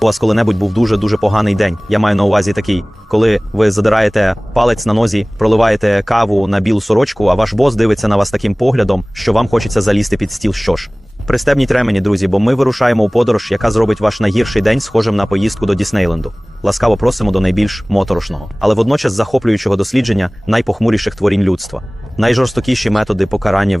У вас коли-небудь був дуже дуже поганий день. Я маю на увазі такий, коли ви задираєте палець на нозі, проливаєте каву на білу сорочку, а ваш бос дивиться на вас таким поглядом, що вам хочеться залізти під стіл. Що ж, пристебніть ремені, друзі, бо ми вирушаємо у подорож, яка зробить ваш найгірший день схожим на поїздку до Діснейленду. Ласкаво просимо до найбільш моторошного, але водночас захоплюючого дослідження найпохмуріших творінь людства. Найжорстокіші методи покарання в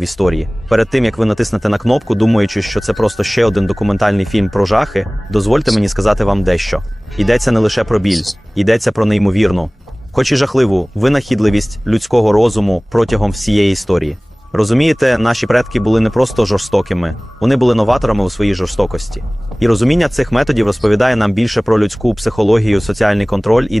історії. Перед тим як ви натиснете на кнопку, думаючи, що це просто ще один документальний фільм про жахи, дозвольте мені сказати вам дещо. Йдеться не лише про біль, йдеться про неймовірну, хоч і жахливу винахідливість людського розуму протягом всієї історії. Розумієте, наші предки були не просто жорстокими, вони були новаторами у своїй жорстокості. І розуміння цих методів розповідає нам більше про людську психологію, соціальний контроль і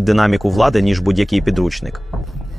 динаміку влади, ніж будь-який підручник.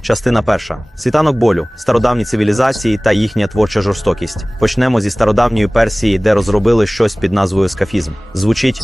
Частина перша: світанок болю, стародавні цивілізації та їхня творча жорстокість. Почнемо зі стародавньої Персії, де розробили щось під назвою скафізм. Звучить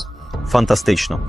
фантастично.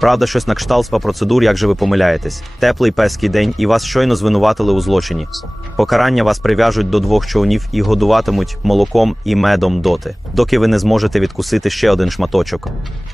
Правда, щось на кшталт спа-процедур, як же ви помиляєтесь. Теплий песький день, і вас щойно звинуватили у злочині. Покарання вас прив'яжуть до двох човнів і годуватимуть молоком і медом доти, доки ви не зможете відкусити ще один шматочок.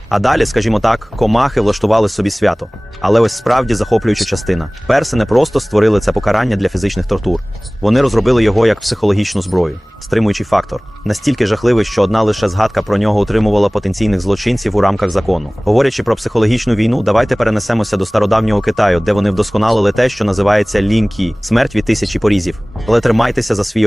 А далі, скажімо так, комахи влаштували собі свято. Але ось справді захоплююча частина. Перси не просто створили це покарання для фізичних тортур. Вони розробили його як психологічну зброю, стримуючий фактор, настільки жахливий, що одна лише згадка про нього утримувала потенційних злочинців у рамках закону. Говорячи про психологічну війну, давайте перенесемося до стародавнього Китаю, де вони вдосконалили те, що називається лінкі смерть від тисячі порізів. Але тримайтеся за свій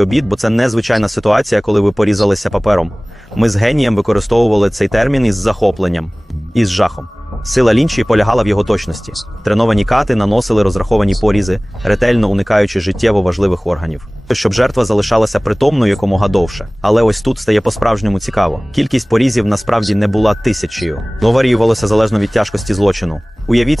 обід, бо це незвичайна ситуація, коли ви порізалися папером. Ми з генієм використовували цей термін із захопленням і з жахом. Сила лінчі полягала в його точності. Треновані кати наносили розраховані порізи, ретельно уникаючи життєво важливих органів, щоб жертва залишалася притомною якомога довше. Але ось тут стає по-справжньому цікаво. Кількість порізів насправді не була тисячею, но варіювалося залежно від тяжкості злочину. Уявіть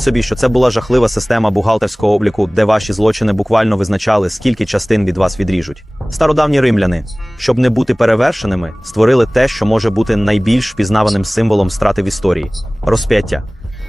собі, що це була жахлива система бухгалтерського обліку, де ваші злочини буквально визначали, скільки частин від вас відріжуть. Стародавні римляни, щоб не бути перевершеними, створили те, що може бути найбільш впізнаваним символом страти в історії розп'яття.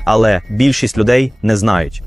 Але більшість людей не знають.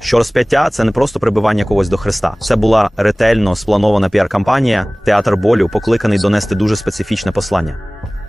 Що розп'яття це не просто прибивання когось до хреста. Це була ретельно спланована піар-кампанія, театр болю, покликаний донести дуже специфічне послання.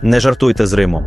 Не жартуйте з Римом.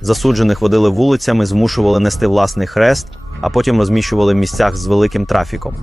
Засуджених водили вулицями, змушували нести власний хрест, а потім розміщували в місцях з великим трафіком.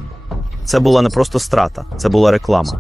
Це була не просто страта, це була реклама.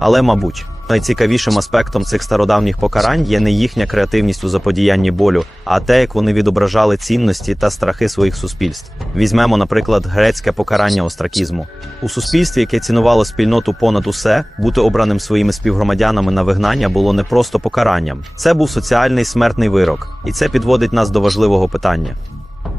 Але, мабуть, найцікавішим аспектом цих стародавніх покарань є не їхня креативність у заподіянні болю, а те, як вони відображали цінності та страхи своїх суспільств. Візьмемо, наприклад, грецьке покарання остракізму. У суспільстві, яке цінувало спільноту понад усе, бути обраним своїми співгромадянами на вигнання було не просто покаранням. Це був соціальний смертний вирок, і це підводить нас до важливого питання.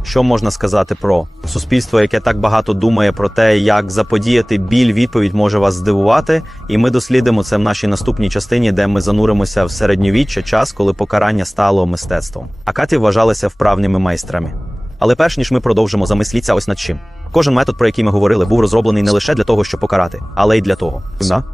Що можна сказати про суспільство, яке так багато думає про те, як заподіяти біль, відповідь може вас здивувати, і ми дослідимо це в нашій наступній частині, де ми зануримося в середньовіччя, час, коли покарання стало мистецтвом. А каті вважалися вправними майстрами. Але перш ніж ми продовжимо, замисліться ось над чим. Кожен метод, про який ми говорили, був розроблений не лише для того, щоб покарати, але й для того,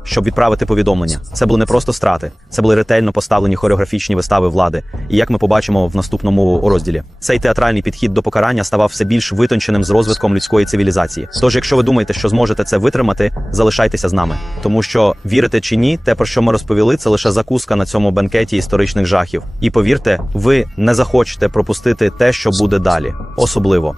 щоб відправити повідомлення. Це були не просто страти, це були ретельно поставлені хореографічні вистави влади. І як ми побачимо в наступному розділі, цей театральний підхід до покарання ставав все більш витонченим з розвитком людської цивілізації. Тож, якщо ви думаєте, що зможете це витримати, залишайтеся з нами, тому що вірите чи ні, те про що ми розповіли, це лише закуска на цьому бенкеті історичних жахів. І повірте, ви не захочете пропустити те, що буде далі, особливо.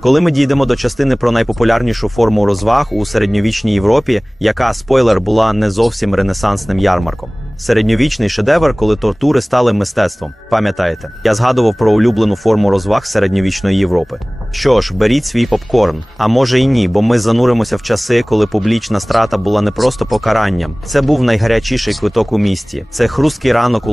Коли ми дійдемо до частини про найпопулярнішу форму розваг у середньовічній Європі, яка спойлер була не зовсім ренесансним ярмарком. Середньовічний шедевр, коли тортури стали мистецтвом. Пам'ятаєте, я згадував про улюблену форму розваг середньовічної Європи. Що ж, беріть свій попкорн, а може і ні, бо ми зануримося в часи, коли публічна страта була не просто покаранням. Це був найгарячіший квиток у місті. Це хрусткий ранок у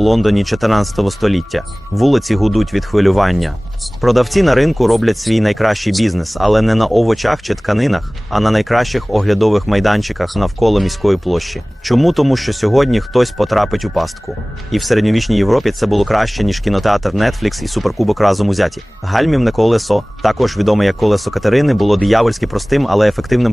Лондоні 14 століття. Вулиці гудуть від хвилювання. Продавці на ринку роблять свій найкращий бізнес, але не на овочах чи тканинах, а на найкращих оглядових майданчиках навколо міської площі. Чому? Тому що сьогодні хтось потрапить у пастку. І в середньовічній Європі це було краще, ніж кінотеатр Netflix і суперкубок разом узяті. Гальмівне колесо, також відоме як колесо Катерини, було диявольськи простим, але ефективним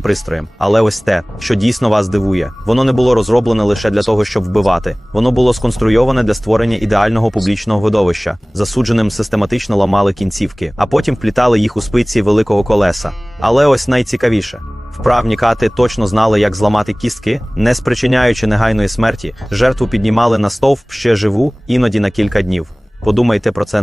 пристроєм. Але ось те, що дійсно вас дивує, воно не було розроблене лише для того, щоб вбивати. Воно було сконструйоване для створення ідеального публічного видовища. Засудженим систематично ламали кінцівки, а потім вплітали їх у спиці великого колеса. Але ось найцікавіше. Вправні кати точно знали, як зламати кістки, не спричиняючи негайної смерті, жертву піднімали на стовп ще живу, іноді на кілька днів. Подумайте про це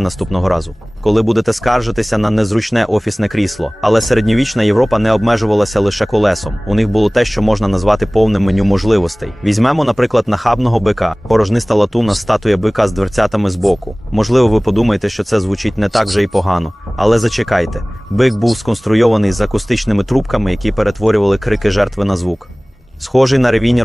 наступного разу, коли будете скаржитися на незручне офісне крісло. Але середньовічна Європа не обмежувалася лише колесом. У них було те, що можна назвати повним меню можливостей. Візьмемо, наприклад, нахабного бика, порожниста латуна статуя бика з дверцятами збоку. Можливо, ви подумаєте, що це звучить не так вже і погано, але зачекайте. Бик був сконструйований з акустичними трубками, які перетворювали крики жертви на звук. Схожий на ревіння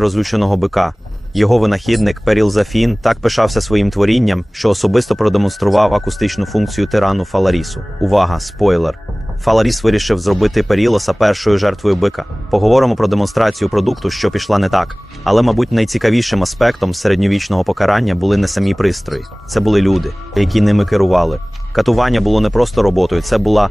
розлюченого бика. Його винахідник Періл Зафін так пишався своїм творінням, що особисто продемонстрував акустичну функцію тирану Фаларісу. Увага, спойлер! Фаларіс вирішив зробити Перілоса першою жертвою бика. Поговоримо про демонстрацію продукту, що пішла не так. Але, мабуть, найцікавішим аспектом середньовічного покарання були не самі пристрої, це були люди, які ними керували. Катування було не просто роботою, це була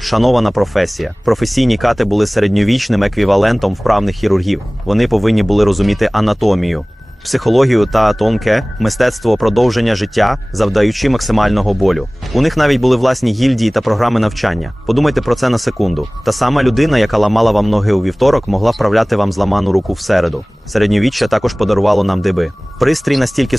шанована професія. Професійні кати були середньовічним еквівалентом вправних хірургів. Вони повинні були розуміти анатомію, психологію та тонке мистецтво продовження життя, завдаючи максимального болю. У них навіть були власні гільдії та програми навчання. Подумайте про це на секунду. Та сама людина, яка ламала вам ноги у вівторок, могла вправляти вам зламану руку в середу. Середньовіччя також подарувало нам диби. Пристрій настільки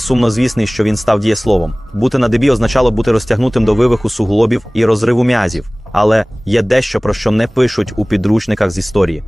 сумнозвісний, що він став дієсловом. Бути на дибі означало бути розтягнутим до вивиху суглобів і розриву м'язів. Але є дещо про що не пишуть у підручниках з історії.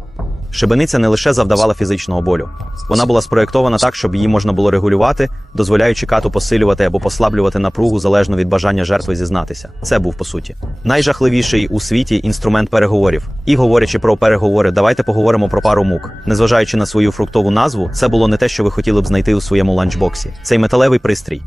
Шибениця не лише завдавала фізичного болю, вона була спроєктована так, щоб її можна було регулювати, дозволяючи кату посилювати або послаблювати напругу залежно від бажання жертви зізнатися. Це був по суті найжахливіший у світі інструмент переговорів. І говорячи про переговори, давайте поговоримо про пару мук. Незважаючи на свою фруктову назву, це було не те, що ви хотіли б знайти у своєму ланчбоксі. Цей металевий пристрій.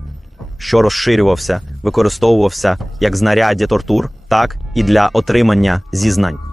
Що розширювався, використовувався як знаряддя тортур, так і для отримання зізнань.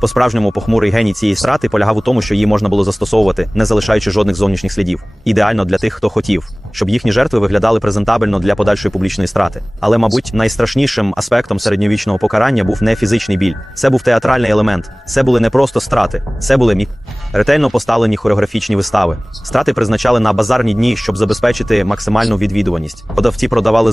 По-справжньому похмурий геній цієї страти полягав у тому, що її можна було застосовувати, не залишаючи жодних зовнішніх слідів. Ідеально для тих, хто хотів, щоб їхні жертви виглядали презентабельно для подальшої публічної страти. Але, мабуть, найстрашнішим аспектом середньовічного покарання був не фізичний біль. Це був театральний елемент. Це були не просто страти, це були мі... ретельно поставлені хореографічні вистави. Страти призначали на базарні дні, щоб забезпечити максимальну відвідуваність. Продавці продавали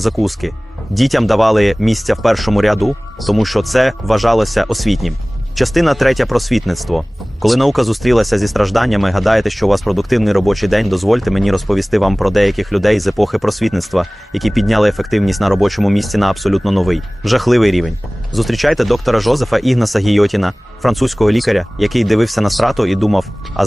закуски, дітям давали місця в першому ряду, тому що це вважалося освітнім. Частина третя просвітництво. Коли наука зустрілася зі стражданнями, гадаєте, що у вас продуктивний робочий день, дозвольте мені розповісти вам про деяких людей з епохи просвітництва, які підняли ефективність на робочому місці на абсолютно новий, жахливий рівень. Зустрічайте доктора Жозефа Ігнаса Гійотіна, французького лікаря, який дивився на страту і думав: а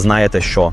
знаєте що?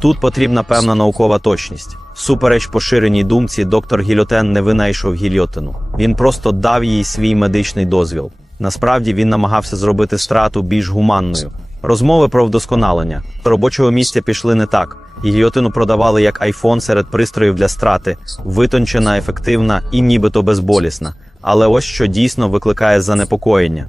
Тут потрібна певна наукова точність. Супереч поширеній думці, доктор Гільотен не винайшов гільотину. Він просто дав їй свій медичний дозвіл. Насправді він намагався зробити страту більш гуманною. Розмови про вдосконалення робочого місця пішли не так. Гільйотину продавали як айфон серед пристроїв для страти, витончена, ефективна і нібито безболісна. Але ось що дійсно викликає занепокоєння.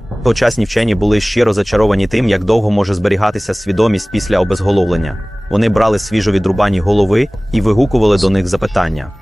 Тогочасні вчені були щиро зачаровані тим, як довго може зберігатися свідомість після обезголовлення. Вони брали свіжо відрубані голови і вигукували до них запитання,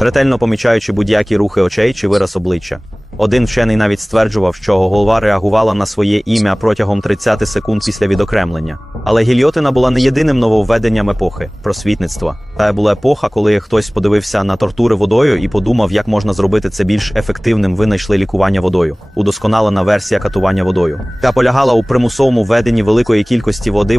ретельно помічаючи будь-які рухи очей чи вираз обличчя. Один вчений навіть стверджував, що голова реагувала на своє ім'я протягом 30 секунд після відокремлення. Але гільйотина була не єдиним нововведенням епохи просвітництва. Та була епоха, коли хтось подивився на тортури водою і подумав, як можна зробити це більш ефективним. Винайшли лікування водою, удосконалена версія катування водою, яка полягала у примусовому введенні великої кількості води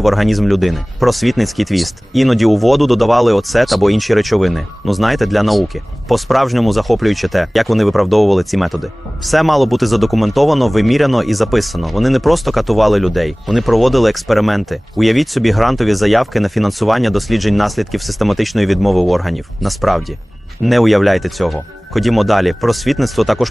в організм людини. Просвітницький твіст. Іноді у воду додавали оцет або інші речовини. Ну знаєте, для науки. По-справжньому захоплюючи те, як вони виправдовували ці методи. Все мало бути задокументовано, виміряно і записано. Вони не просто катували людей, вони проводили експерименти. Уявіть собі грантові заявки на фінансування досліджень наслідків систематичної відмови органів. Насправді не уявляйте цього. Ходімо далі. Просвітництво також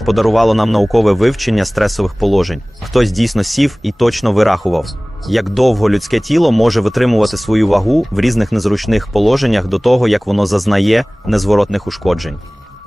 подарувало нам наукове вивчення стресових положень. Хтось дійсно сів і точно вирахував, як довго людське тіло може витримувати свою вагу в різних незручних положеннях до того, як воно зазнає незворотних ушкоджень.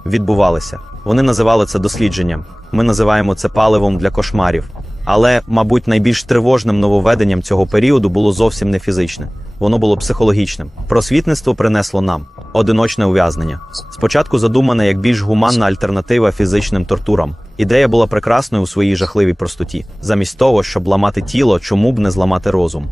Відбувалися. Вони називали це дослідженням. Ми називаємо це паливом для кошмарів. Але, мабуть, найбільш тривожним нововведенням цього періоду було зовсім не фізичне. Воно було психологічним. Просвітництво принесло нам одиночне ув'язнення. Спочатку задумане як більш гуманна альтернатива фізичним тортурам. Ідея була прекрасною у своїй жахливій простоті. Замість того, щоб ламати тіло, чому б не зламати розум.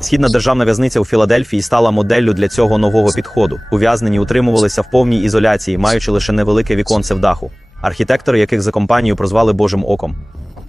Східна державна в'язниця у Філадельфії стала моделлю для цього нового підходу. Ув'язнені утримувалися в повній ізоляції, маючи лише невелике віконце в даху. Архітектори, яких за компанію прозвали Божим оком.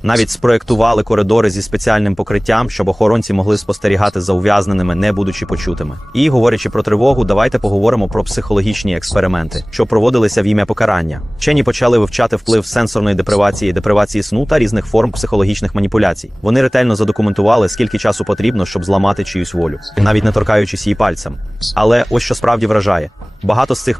Навіть спроектували коридори зі спеціальним покриттям, щоб охоронці могли спостерігати за ув'язненими, не будучи почутими. І говорячи про тривогу, давайте поговоримо про психологічні експерименти, що проводилися в ім'я покарання. Вчені почали вивчати вплив сенсорної депривації, депривації сну та різних форм психологічних маніпуляцій. Вони ретельно задокументували, скільки часу потрібно, щоб зламати чиюсь волю, навіть не торкаючись її пальцем. Але ось що справді вражає: багато з цих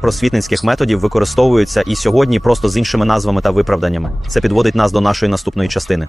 просвітницьких методів використовуються і сьогодні просто з іншими назвами та виправданнями. Це підводить нас до нашої наступної частини,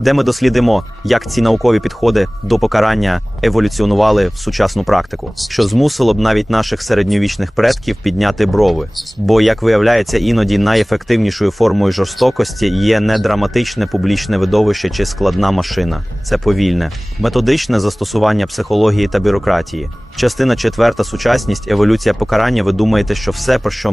де ми дослідимо, як ці наукові підходи до покарання еволюціонували в сучасну практику, що змусило б навіть наших середньовічних предків підняти брови. Бо, як виявляється, іноді найефективнішою формою жорстокості є не драматичне публічне видовище чи складна машина, це повільне, методичне застосування психології та бюрократії. Частина четверта сучасність, еволюція покарання. Ви думаєте, що все, про що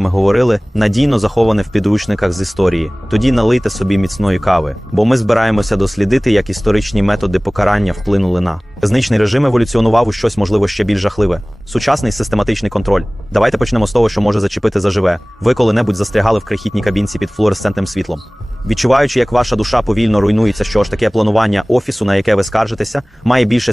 ми говорили, надійно заховане в підручниках з історії. Тоді налийте собі міцної кави, бо ми збираємося дослідити, як історичні методи покарання вплинули на зничний режим еволюціонував у щось можливо ще більш жахливе. Сучасний систематичний контроль. Давайте почнемо з того, що може зачепити заживе. Ви коли-небудь застрягали в крихітній кабінці під флуоресцентним світлом. Відчуваючи, як ваша душа повільно руйнується, що ж таке планування офісу, на яке ви скаржитеся, має більше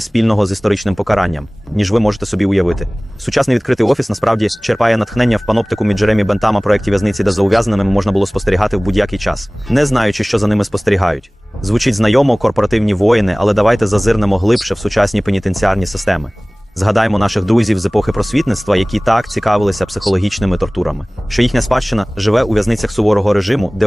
спільного з історичним покаранням, ніж ви можете собі уявити. Сучасний відкритий офіс насправді черпає натхнення в паноптику Джеремі Бентама проєкті в'язниці, де за ув'язненими можна було спостерігати в будь-який час, не знаючи, що за ними спостерігають. Звучить знайомо корпоративні воїни, але давайте зазирнемо глибше в сучасні пенітенціарні системи. Згадаймо наших друзів з епохи просвітництва, які так цікавилися психологічними тортурами, що їхня спадщина живе у в'язницях суворого режиму, де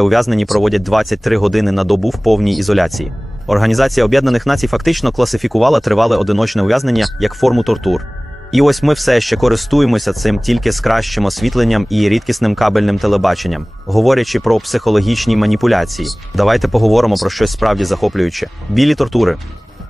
ув'язнені проводять 23 години на добу в повній ізоляції. Організація Об'єднаних Націй фактично класифікувала тривале одиночне ув'язнення як форму тортур. І ось ми все ще користуємося цим тільки з кращим освітленням і рідкісним кабельним телебаченням, говорячи про психологічні маніпуляції. Давайте поговоримо про щось справді захоплююче: білі тортури.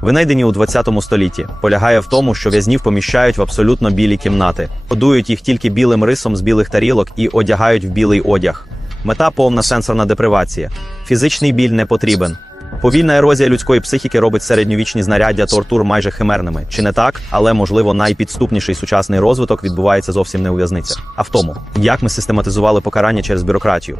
Винайдені у 20 столітті, полягає в тому, що в'язнів поміщають в абсолютно білі кімнати, годують їх тільки білим рисом з білих тарілок і одягають в білий одяг. Мета повна сенсорна депривація. Фізичний біль не потрібен. Повільна ерозія людської психіки робить середньовічні знаряддя тортур майже химерними. Чи не так? Але можливо найпідступніший сучасний розвиток відбувається зовсім не у в'язницях, а в тому, як ми систематизували покарання через бюрократію.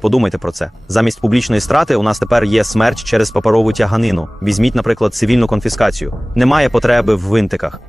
Подумайте про це. Замість публічної страти у нас тепер є смерть через паперову тяганину. Візьміть, наприклад, цивільну конфіскацію. Немає потреби в винтиках.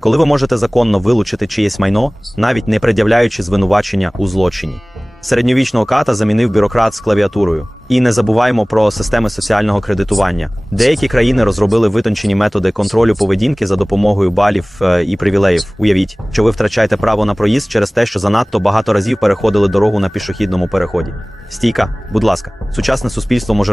Коли ви можете законно вилучити чиєсь майно, навіть не пред'являючи звинувачення у злочині. Середньовічного ката замінив бюрократ з клавіатурою. І не забуваємо про системи соціального кредитування. Деякі країни розробили витончені методи контролю поведінки за допомогою балів е, і привілеїв. Уявіть, що ви втрачаєте право на проїзд через те, що занадто багато разів переходили дорогу на пішохідному переході. Стійка, будь ласка, сучасне суспільство може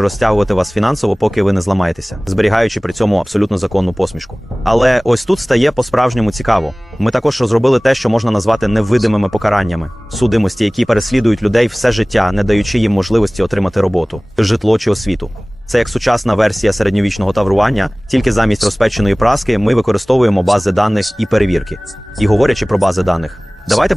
розтягувати вас фінансово, поки ви не зламаєтеся, зберігаючи при цьому абсолютно законну посмішку. Але ось тут стає по-справжньому цікаво. Ми також розробили те, що можна назвати невидимими покараннями, судимості, які переслідують людей все життя, не даючи їм можливості отримати роботу, житло чи освіту. Це як сучасна версія середньовічного таврування, тільки замість розпеченої праски ми використовуємо бази даних і перевірки. І говорячи про бази даних. Давайте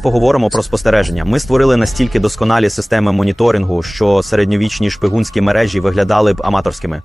поговоримо про спостереження. Ми створили настільки досконалі системи моніторингу, що середньовічні шпигунські мережі виглядали б аматорськими.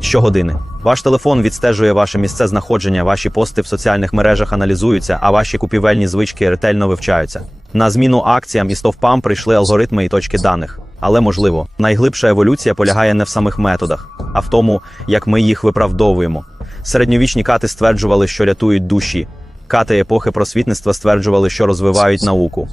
Щогодини ваш телефон відстежує ваше місце знаходження, ваші пости в соціальних мережах аналізуються, а ваші купівельні звички ретельно вивчаються. На зміну акціям і стовпам прийшли алгоритми і точки даних. Але можливо, найглибша еволюція полягає не в самих методах, а в тому, як ми їх виправдовуємо. Середньовічні кати стверджували, що рятують душі. Кати епохи просвітництва стверджували, що розвивають науку.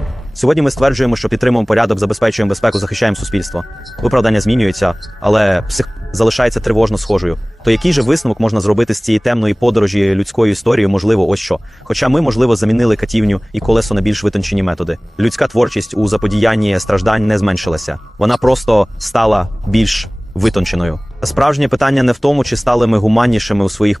Сьогодні ми стверджуємо, що підтримуємо порядок, забезпечуємо безпеку, захищаємо суспільство. Виправдання змінюються, але псих залишається тривожно схожою. То який же висновок можна зробити з цієї темної подорожі людською історією? Можливо, ось що. Хоча ми, можливо, замінили катівню і колесо на більш витончені методи. Людська творчість у заподіянні страждань не зменшилася. Вона просто стала більш витонченою. Справжнє питання не в тому, чи стали ми гуманнішими у своїх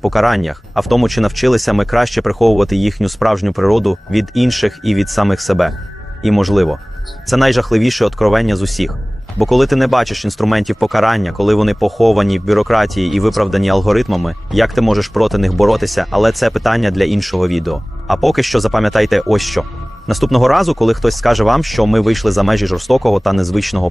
покараннях, а в тому, чи навчилися ми краще приховувати їхню справжню природу від інших і від самих себе. І можливо, це найжахливіше откровення з усіх. Бо коли ти не бачиш інструментів покарання, коли вони поховані в бюрократії і виправдані алгоритмами, як ти можеш проти них боротися? Але це питання для іншого відео. А поки що запам'ятайте ось що. Наступного разу, коли хтось скаже вам, що ми вийшли за межі жорстокого та незвичного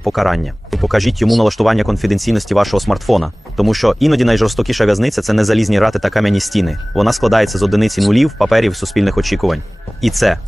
покарання, покажіть йому налаштування конфіденційності вашого смартфона, тому що іноді найжорстокіша в'язниця це не залізні рати та кам'яні стіни. Вона складається з одиниці нулів, паперів, суспільних очікувань. І це,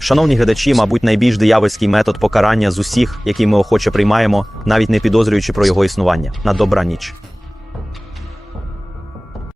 шановні глядачі, мабуть, найбільш диявольський метод покарання з усіх, який ми охоче приймаємо, навіть не підозрюючи про його існування. На добра ніч.